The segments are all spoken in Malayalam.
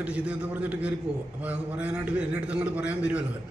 പറഞ്ഞിട്ട് ചിത പറഞ്ഞിട്ട് കയറി പോകും അപ്പോൾ അത് പറയാനായിട്ട് എന്റെ അടുത്ത് അങ്ങോട്ട് പറയാൻ വരുമല്ലോ അവൻ.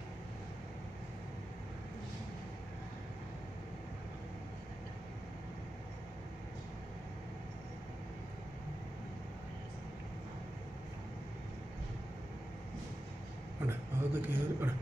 അത് കയറി അവിടെ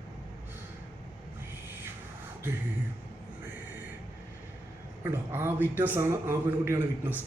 കണ്ടോ? ആ വിറ്റ്നസ് ആണ് ആ പെൺകുട്ടിയാണ് വിറ്റ്നസ്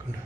കണ്ടോ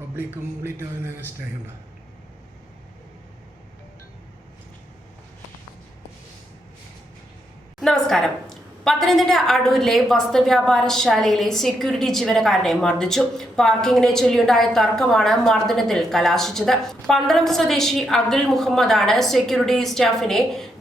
പബ്ലിക് കംപ്ലീറ്റ് ആവുന്ന സ്റ്റേ നമസ്കാരം. പത്തനംതിട്ട അടൂരിലെ വസ്ത്രവ്യാപാരശാലയിലെ സെക്യൂരിറ്റി ജീവനക്കാരനെ മർദ്ദിച്ചു. പാർക്കിങ്ങിനെ ചൊല്ലിയുണ്ടായ തർക്കമാണ് മർദ്ദനത്തിൽ കലാശിച്ചത്. പന്തളം സ്വദേശി അഖിൽ മുഹമ്മദാണ് സെക്യൂരിറ്റി സ്റ്റാഫിനെ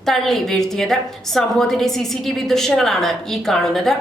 തള്ളി വീഴ്ത്തിയത്. സംഭവത്തിന്റെ സി ദൃശ്യങ്ങളാണ് ഈ കാണുന്നത്.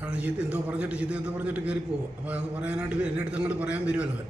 അവൾ ചീത്ത എന്തോ പറഞ്ഞിട്ട് ചീത്ത എന്തോ പറഞ്ഞിട്ട് കയറി പോകും അപ്പോൾ അത് പറയാനായിട്ട് എന്റെ അടുത്ത് അങ്ങോട്ട് പറയാൻ വരുമല്ലോ അവൻ.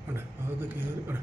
അവിടെ അത് കയറി അവിടെ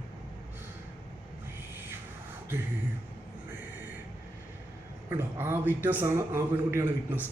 ആ പെൺകുട്ടിയാണ് വിറ്റ്നസ്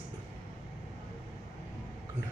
കണ്ടോ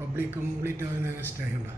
പബ്ലിക് കംപ്ലീറ്റ് ആവുന്ന സ്റ്റേ ഉണ്ടോ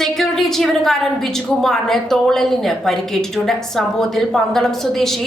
സെക്യൂരിറ്റി ജീവനക്കാരൻ ബിജുകുമാറിന് തോളലിന് പരിക്കേറ്റിട്ടുണ്ട്. സംഭവത്തിൽ പന്തളം സ്വദേശി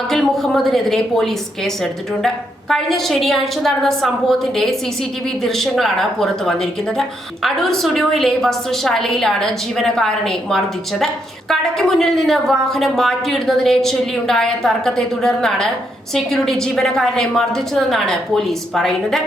അഖിൽ മുഹമ്മദിനെതിരെ പോലീസ് കേസെടുത്തിട്ടുണ്ട്. കഴിഞ്ഞ ശനിയാഴ്ച നടന്ന സംഭവത്തിന്റെ സി സി ടി വി ദൃശ്യങ്ങളാണ് പുറത്തു വന്നിരിക്കുന്നത്. അടൂർ സ്റ്റുഡിയോയിലെ വസ്ത്രശാലയിലാണ് ജീവനക്കാരനെ മർദ്ദിച്ചത്. കടയ്ക്ക് മുന്നിൽ നിന്ന് വാഹനം മാറ്റിയിടുന്നതിനെ ചൊല്ലിയുണ്ടായ തർക്കത്തെ തുടർന്നാണ് സെക്യൂരിറ്റി ജീവനക്കാരനെ മർദ്ദിച്ചതെന്നാണ് പോലീസ് പറയുന്നത്.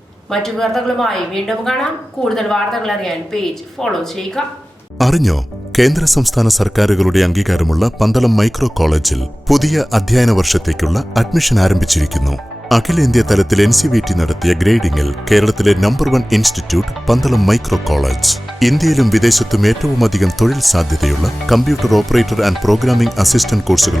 മറ്റു വാർത്തകളുമായി വീണ്ടും കാണാം. കൂടുതൽ വാർത്തകൾ അറിയാൻ പേജ് ഫോളോ ചെയ്യുക. അറിഞ്ഞോ? കേന്ദ്ര സംസ്ഥാന സർക്കാരുകളുടെ അംഗീകാരമുള്ള പന്തളം മൈക്രോ കോളേജിൽ പുതിയ അധ്യയന വർഷത്തേക്കുള്ള അഡ്മിഷൻ ആരംഭിച്ചിരിക്കുന്നു. അഖിലേന്ത്യാ തലത്തിൽ എൻ സി വി ടി നടത്തിയ ഗ്രേഡിംഗിൽ കേരളത്തിലെ number one institute Pandalam micro college. ഇന്ത്യയിലും വിദേശത്തും ഏറ്റവുമധികം തൊഴിൽ സാധ്യതയുള്ള computer operator and programming assistant കോഴ്സുകൾ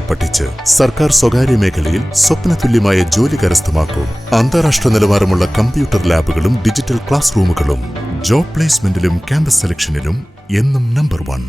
പഠിച്ച് സർക്കാർ സ്വകാര്യ മേഖലയിൽ സ്വപ്നതുല്യമായ ജോലി കരസ്ഥമാക്കും. അന്താരാഷ്ട്ര നിലവാരമുള്ള കമ്പ്യൂട്ടർ ലാബുകളും ഡിജിറ്റൽ ക്ലാസ് റൂമുകളും ജോബ് പ്ലേസ്മെന്റിലും ക്യാമ്പസ് സെലക്ഷനിലും എന്നും number one.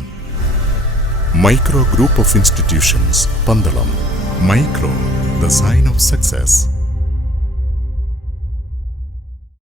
Micro group of institutions Pandalam. Micro the sign of success.